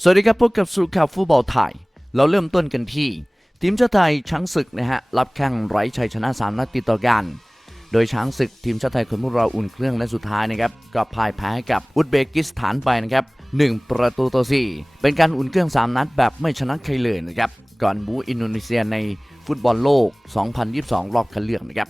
สวัสดีครับพบกับสุข่าวฟุตบอลไทย เราเริ่มต้นกันที่ ทีมชาติไทยช้างศึกนะฮะรับแข่งไร้ชัยชนะ 3 นัดติดต่อกัน โดยช้างศึกทีมชาติไทยของพวกเราอุ่นเครื่องและสุดท้ายนะครับก็พ่ายแพ้กับอุซเบกิสถานไปนะครับ1ประตูต่อ4เป็นการอุ่นเครื่อง 3 นัดแบบไม่ชนะใครเลยนะครับก่อนบูอินโดนีเซียในฟุตบอลโลก 2022 รอบคัดเลือกนะครับ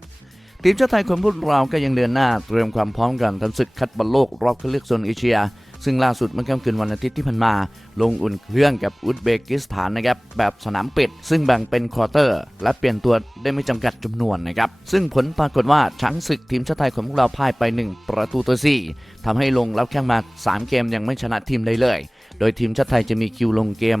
ทีมชาติไทยของพวกเราก็ยังเดินหน้าเตรียมความพร้อมกันทำศึกคัดบอลโลกรอบคัดเลือกโซนเอเชีย ซึ่งล่าสุดเมื่อค่ำคืนวันอาทิตย์ที่ผ่านมา ลงอุ่นเครื่องกับอุซเบกิสถานนะครับแบบสนามปิด ซึ่งแบ่งเป็นควอเตอร์ และเปลี่ยนตัวได้ไม่จำกัดจำนวนนะครับซึ่งผลปรากฏว่าช้างศึกทีมชาติไทยของพวกเราพ่ายไป 1 ประตูต่อ4ทำให้ลงรับแข่งมา 3 เกมยังไม่ชนะทีมใดเลย โดยทีมชาติไทยจะมีคิวลงเกม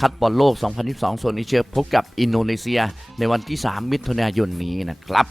คัดบอลโลก 2022 โซนเอเชียพบกับอินโดนีเซีย ในวันที่ 3 มิถุนายนนี้นะครับ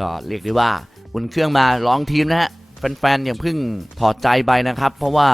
ก็เรียกได้ว่าอุ่นเครื่องมาลองทีมนะฮะแฟนๆอย่างเพิ่งถอดใจไปนะครับ เพราะว่า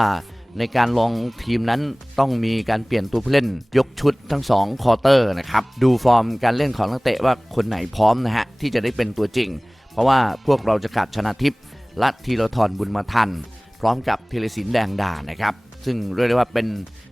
ในการลองทีมนั้นต้องมีการเปลี่ยนตัวผู้เล่นยกชุดทั้ง 2 คอเตอร์นะครับ ดูฟอร์มการเล่นของนักเตะว่าคนไหนพร้อมนะฮะ ที่จะได้เป็นตัวจริง เพราะว่าพวกเราจะขาดชนะทิพย์และธีรทรบุญมาทัน พร้อมกับธีรศิลป์แดงดานะครับ ซึ่งเรียกได้ว่าเป็น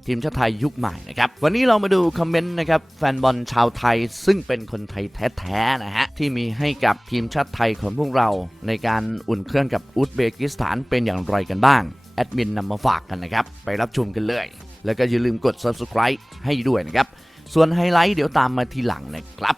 ทีมชาติไทยยุคใหม่นะครับ วันนี้เรามาดูคอมเมนต์นะครับแฟนบอลชาวไทยซึ่งเป็นคนไทยแท้ๆนะฮะที่มีให้กับทีมชาติไทยของพวกเรา ในการอุ่นเครื่องกับอุซเบกิสถานเป็นอย่างไรกันบ้างแอดมินนำมาฝากกันนะครับไปรับชมกันเลย แล้วก็อย่าลืมกด subscribe ให้ด้วยนะครับส่วนไฮไลท์เดี๋ยวตามมาทีหลังนะครับ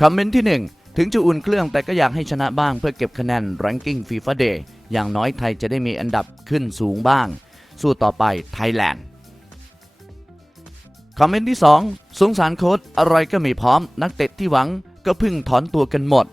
คอมเมนต์ที่ 1 ถึงจะอุ่นเครื่องแต่ก็อยากให้ชนะบ้างเพื่อเก็บคะแนน ranking FIFA Day อย่างน้อยไทยจะได้มีอันดับขึ้นสูงบ้าง สู้ต่อไปไทยแลนด์คอมเมนต์ที่ 2 สงสารโค้ดอะไรก็ไม่พร้อม นักเตะที่หวังก็พึ่งถอนตัวกันหมด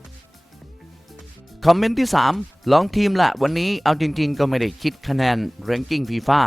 คอมเมนต์ที่ 3 ลองทีมละวันนี้เอาจริง ๆ ก็ไม่ได้คิดคะแนน ranking FIFA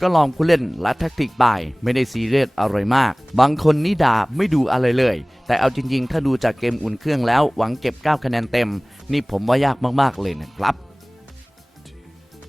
ก็ลองผู้เล่นและแท็กติกไปไม่ได้ซีเรียสอะไรมาก บางคนนี่ด่าไม่ดูอะไรเลย แต่เอาจริง ๆ ถ้าดูจากเกมอุ่นเครื่องแล้วหวังเก็บ 9 คะแนนเต็ม นี่ผมว่ายากมากๆเลยนะครับ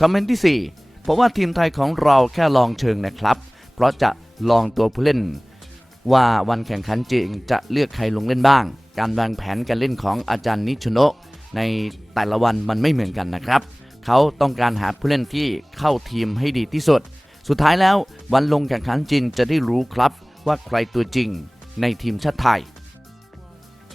คอมเมนต์ที่4เพราะว่าทีมไทยของเราแค่ลองเชิงนะครับ เพราะจะลองตัวผู้เล่น ว่าวันแข่งขันจริงจะเลือกใครลงเล่นบ้าง การวางแผนการเล่นของอาจารย์นิชโนะในแต่ละวันมันไม่เหมือนกันนะครับ เขาต้องการหาผู้เล่นที่เข้าทีมให้ดีที่สุด สุดท้ายแล้ววันลงแข่งขันจริงจะได้รู้ครับว่าใครตัวจริงในทีมชาติไทย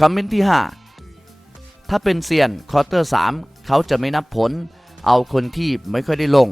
คอมเมนต์ที่ 5 ถ้าเป็นเซียนคอร์เตอร์ 3 เขาจะไม่นับผล เอาคนที่ไม่ค่อยได้ลง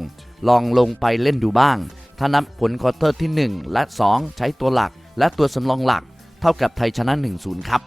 ลองลงไปเล่นดูบ้าง ถ้านับผลควอเตอร์ที่ 1 และ 2 ใช้ตัวหลัก และตัวสำรองหลัก เท่ากับไทยชนะ 1-0 ครับ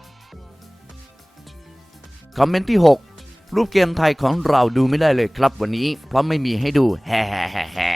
คอมเมนต์ที่ 6 รูปเกมไทยของเราดูไม่ได้เลยครับวันนี้ เพราะไม่มีให้ดูแฮ่แฮ่แฮ่แฮ่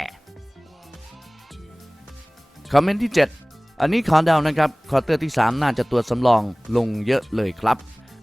คอมเมนต์ที่ 7 อันนี้ขอเดานะครับควอเตอร์ที่ 3 น่าจะตัวสำรองลงเยอะเลยครับ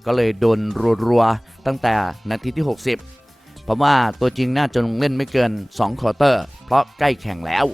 ก็เลยโดนรัวๆตั้งแต่นาทีที่ 60 เพราะว่าตัวจริงน่าจะลงเล่นไม่เกิน2ควอเตอร์ เพราะใกล้แข่งแล้ว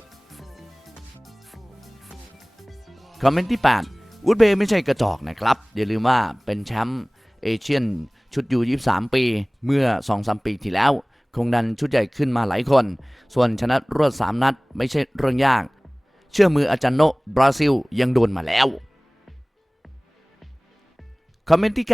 คอมเมนต์ที่ 8 อุดเบย์ไม่ใช่กระจอกนะครับ อย่าลืมว่าเป็นแชมป์เอเชียนชุดยู23 ปี เมื่อ 2-3 ปีที่แล้ว คงดันชุดใหญ่ขึ้นมาหลายคน ส่วนชนะรวด 3 นัดไม่ใช่เรื่องยาก เชื่อมืออาจารย์โนบราซิลยังโดนมาแล้ว คอมเมนต์ที่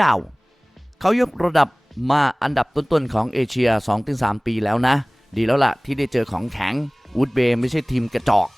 9เขายกระดับ มาอันดับต้นๆของเอเชีย 2-3 ปีแล้วนะ ดีแล้วล่ะที่ได้เจอของแข็งอูดเบย์ไม่ใช่ทีมกระจอก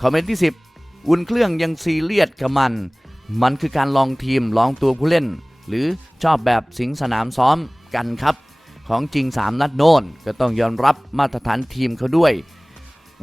คอมเมนต์ที่ 10 อุ่นเครื่องยังซีเรียสกับมัน มันคือการลองทีมลองตัวผู้เล่น หรือชอบแบบสิงสนามซ้อมกันครับ ของจริง 3 นัดโน่น ก็ต้องยอมรับมาตรฐานทีมเขาด้วย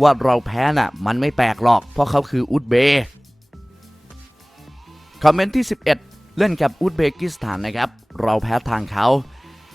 ว่าเราแพ้น่ะ มันไม่แปลกหรอก เพราะเขาคืออุซเบย์คอมเมนต์ที่ 11 เล่นกับอุซเบกิสถานนะครับ เราแพ้ทางเขา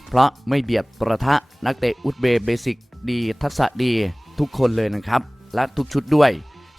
เพราะไม่เบียดประทะนักเตะอุซเบเบสิกดีทักษะดีทุกคนเลยนะครับ และทุกชุดด้วย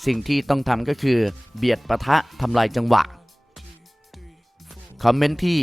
สิ่งที่ต้องทำก็คือเบียดประทะทำลายจังหวะ คอมเมนต์ที่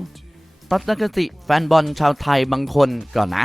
12 ตัดนคติแฟนบอลชาวไทยบางคนก่อนนะ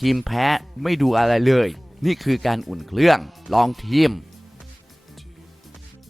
ทีมแพ้ไม่ดูอะไรเลย นี่คือการอุ่นเครื่อง ลองทีม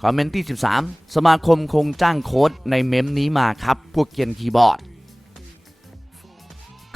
คอมเมนต์ที่ 13 สมาคมคงจ้างโค้ดในเมมนี้มาครับ พวกเกียนคีย์บอร์ด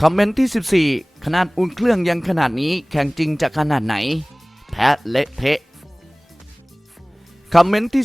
คอมเมนต์ที่ 14 ขนาดอุ่นเครื่องยังขนาดนี้แข่งจริงจะขนาดไหน แพ้เละเทะ คอมเมนต์ที่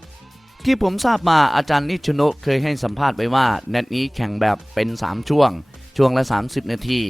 15 ที่ผมทราบมาอาจารย์นิชโนเคยให้สัมภาษณ์ไปว่าเน็ตนี้แข่งแบบเป็น 3 ช่วง ช่วงละ 30 นาที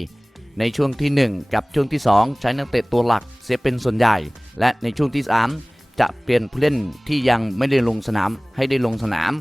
ในช่วงทีหนึ่1 กับช่วงที่ 2 ใช้นักเตะตัวหลักเสียเป็นส่วนใหญ่ และในช่วงที่ 3 จะเปลี่ยนผู้เล่นที่ยังไม่ได้ลงสนามให้ได้ลงสนาม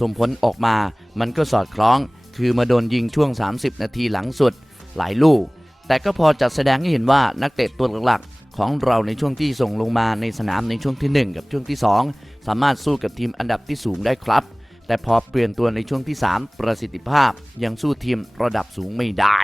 สมผลออกมามันก็สอดคล้อง คือมาโดนยิงช่วง 30 นาทีหลังสุดหลายลูก แต่ก็พอจะแสดงให้เห็นว่านักเตะตัวหลักๆของเราในช่วงที่ส่งลงมาในสนามในช่วงที่ 1 กับช่วงที่ 2 สามารถสู้กับทีมอันดับที่สูงได้ครับ แต่พอเปลี่ยนตัวในช่วงที่ 3 ประสิทธิภาพยังสู้ทีมระดับสูงไม่ได้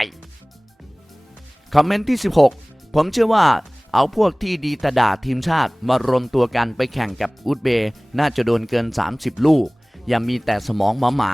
คอมเมนต์ที่ 16 ผมเชื่อว่า เอาพวกที่ดีแตะด่าทีมชาติมารวมตัวกันไปแข่งกับอุซเบย์น่าจะโดนเกิน 30 ลูก อย่ามีแต่สมองหมาหมา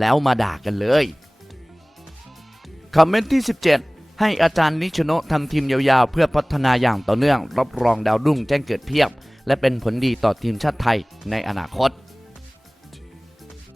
แล้วมาด่ากันเลยคอมเมนต์ที่ 17 ให้อาจารย์นิชโนทำทีมยาวๆ เพื่อพัฒนาอย่างต่อเนื่อง รับรองดาวรุ่งแจ้งเกิดเพียบ และเป็นผลดีต่อทีมชาติไทยในอนาคต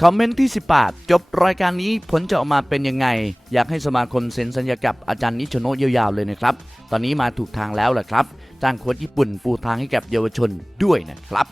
คอมเมนต์ที่ 18 จบรายการนี้ผลจะออกมาเป็นยังไง อยากให้สมาคมเซ็นสัญญากับอาจารย์นิชโนะยาวๆเลยนะครับ ตอนนี้มาถูกทางแล้วแหละครับ จ้างโค้ชญี่ปุ่นปูทางให้กับเยาวชนด้วยนะครับ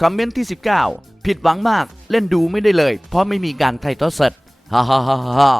คอมเมนต์ที่ 19 ผิดหวังมากเล่นดูไม่ได้เลย เพราะไม่มีการไทยทอดสดฮ่าฮ่าฮ่าฮ่า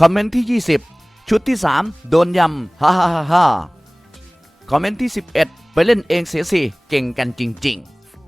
คอมเมนต์ที่ 20 ชุดที่ 3 โดนยำฮ่าฮ่าฮ่าฮ่าคอมเมนต์ที่ 11 ไปเล่นเองเสียสิเก่งกันจริง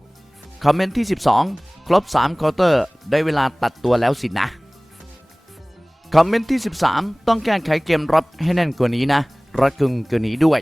ๆ คอมเมนต์ที่ 12 ครบ3ควอเตอร์ ได้เวลาตัดตัวแล้วสินะ คอมเมนต์ที่ 13 ต้องแก้ไขเกมรับให้แน่นกว่านี้นะรัดกึงกว่านี้ด้วย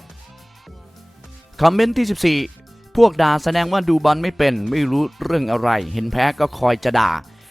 คอมเมนต์ที่ 14 พวกด่าแสดงว่าดูบอลไม่เป็นไม่รู้เรื่องอะไร เห็นแพ้ก็คอยจะด่า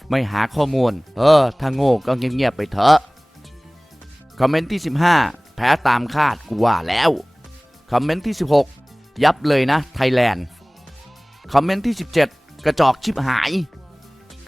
ไม่หาข้อมูล เออ ถ้าโง่ก็เงียบๆไปเถอะ คอมเมนต์ที่ 15 แพ้ตามคาดกูว่าแล้ว คอมเมนต์ที่ 16 ยับเลยนะไทยแลนด์ คอมเมนต์ที่ 17 กระจอกชิบหาย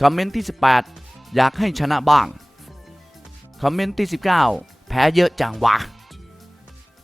คอมเมนต์ที่ 18 อยากให้ชนะบ้าง คอมเมนต์ที่ 19 แพ้เยอะจังวะ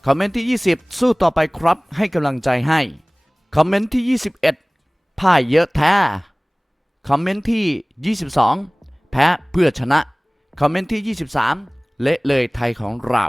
คอมเมนต์ที่ 20 สู้ต่อไปครับให้กำลังใจให้ คอมเมนต์ที่ 21 พ่ายเยอะแท้ คอมเมนต์ที่ 22 แพ้เพื่อชนะ คอมเมนต์ที่ 23 เละเลยไทยของเรา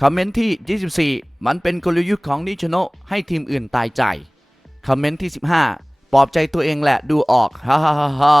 คอมเมนต์ที่ 24 มันเป็นกลยุทธ์ของนิชโนให้ทีมอื่นตายใจ คอมเมนต์ที่ 15 ปลอบใจตัวเองแหละดูออกฮ่าฮ่าฮ่า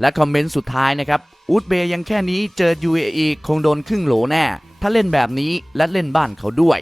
และคอมเมนต์สุดท้ายนะครับอูดเบย์ยังแค่นี้เจอ UAE คงโดนครึ่งโหลแน่ ถ้าเล่นแบบนี้และเล่นบ้านเขาด้วย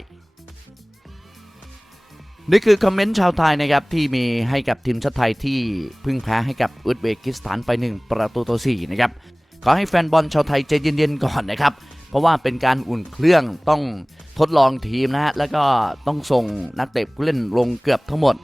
นี่คือคอมเมนต์ชาวไทยนะครับ ที่มีให้กับทีมชาติไทยที่เพึ่งแพ้ให้กับอุซเบกิสถานไป 1 ประตูต่อ4นะครับ ขอให้แฟนบอลชาวไทยใจเย็นๆก่อนนะครับ เพราะว่าเป็นการอุ่นเครื่องต้องทดลองทีมนะฮะแล้วก็ต้องส่งนักเตะผู้เล่นลงเกือบทั้งหมด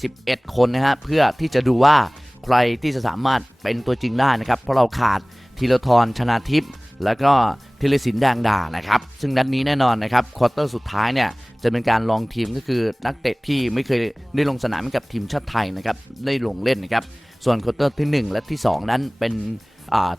41 คนนะฮะเพื่อที่จะดูว่าใครที่จะสามารถเป็นตัวจริงได้นะครับเพราะเราขาดธีรทรชนาทิพย์แล้วก็ธีรศิลป์แดงดานะครับ ซึ่งนัดนี้แน่นอนนะครับควอเตอร์สุดท้ายเนี่ยจะเป็นการลองทีมก็คือนักเตะที่ไม่เคยได้ลงสนามกับทีมชาติไทยนะครับได้ลงเล่นนะครับส่วนควอเตอร์ที่ 1 และที่ 2 นั้นเป็น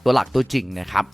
ตัวหลักตัวจริงนะครับ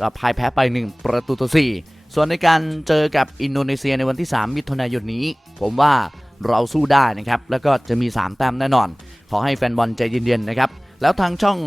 ก็พ่ายแพ้ไป 1 ประตูต่อ4ส่วนในการเจอกับอินโดนีเซียในวันที่ 3 มิถุนายนนี้ ผมว่าเราสู้ได้นะครับ แล้วก็จะมี 3 แต้มแน่นอน ขอให้แฟนบอลใจเย็นๆนะครับ แล้วทางช่อง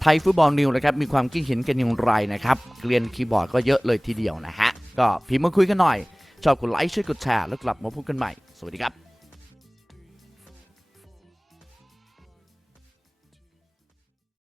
ไทยฟุตบอลนิวนะครับมีความคิดเห็นกันอย่างไรนะครับ เกลียนคีย์บอร์ดก็เยอะเลยทีเดียวนะฮะ ก็พิมพ์มาคุยกันหน่อย ชอบกดไลค์ช่วยกดแชร์แล้วกลับมาพบกันใหม่ สวัสดีครับ